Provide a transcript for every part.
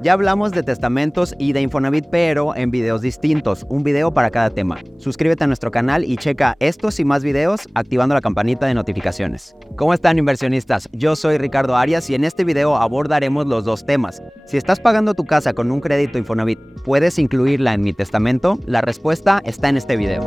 Ya hablamos de testamentos y de Infonavit, pero en videos distintos, un video para cada tema. Suscríbete a nuestro canal y checa estos y más videos activando la campanita de notificaciones. ¿Cómo están inversionistas? Yo soy Ricardo Arias y en este video abordaremos los dos temas. Si estás pagando tu casa con un crédito Infonavit, ¿puedes incluirla en mi testamento? La respuesta está en este video.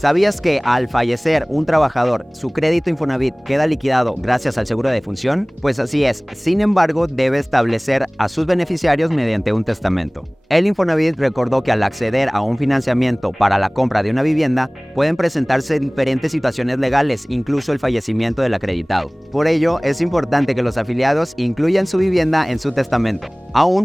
¿Sabías que al fallecer un trabajador, su crédito Infonavit queda liquidado gracias al seguro de defunción? Pues así es, sin embargo, debe establecer a sus beneficiarios mediante un testamento. El Infonavit recordó que al acceder a un financiamiento para la compra de una vivienda, pueden presentarse diferentes situaciones legales, incluso el fallecimiento del acreditado. Por ello, es importante que los afiliados incluyan su vivienda en su testamento aun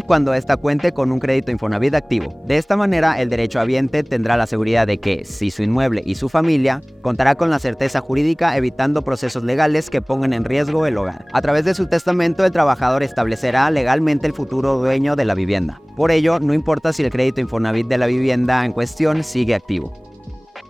cuando ésta cuente con un crédito Infonavit activo. De esta manera, el derecho habiente tendrá la seguridad de que, si su inmueble y su familia, contará con la certeza jurídica evitando procesos legales que pongan en riesgo el hogar. A través de su testamento, el trabajador establecerá legalmente el futuro dueño de la vivienda. Por ello, no importa si el crédito Infonavit de la vivienda en cuestión sigue activo.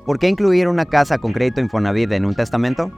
¿Por qué incluir una casa con crédito Infonavit en un testamento?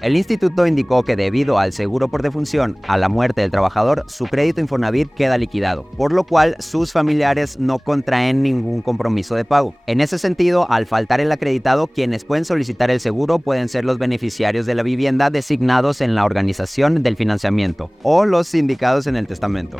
El instituto indicó que debido al seguro por defunción a la muerte del trabajador, su crédito Infonavit queda liquidado, por lo cual sus familiares no contraen ningún compromiso de pago. En ese sentido, al faltar el acreditado, quienes pueden solicitar el seguro pueden ser los beneficiarios de la vivienda designados en la organización del financiamiento o los indicados en el testamento.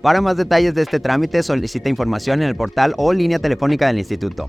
Para más detalles de este trámite, solicita información en el portal o línea telefónica del instituto.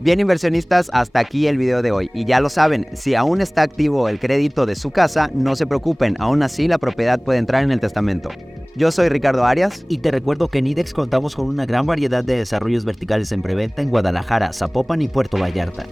Bien inversionistas, hasta aquí el video de hoy. Y ya lo saben, si aún está activo el crédito de su casa, no se preocupen, aún así la propiedad puede entrar en el testamento. Yo soy Ricardo Arias. Y te recuerdo que en IDEX contamos con una gran variedad de desarrollos verticales en preventa en Guadalajara, Zapopan y Puerto Vallarta.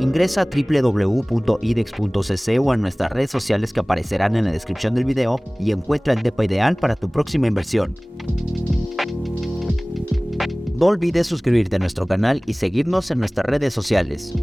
Ingresa a www.idex.cc o a nuestras redes sociales que aparecerán en la descripción del video y encuentra el DEPA ideal para tu próxima inversión. No olvides suscribirte a nuestro canal y seguirnos en nuestras redes sociales.